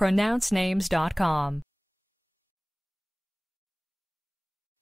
pronouncenames.com.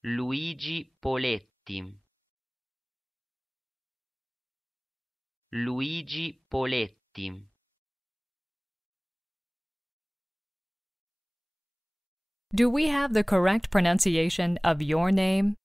Luigi Poletti. Luigi Poletti. Do we have the correct pronunciation of your name?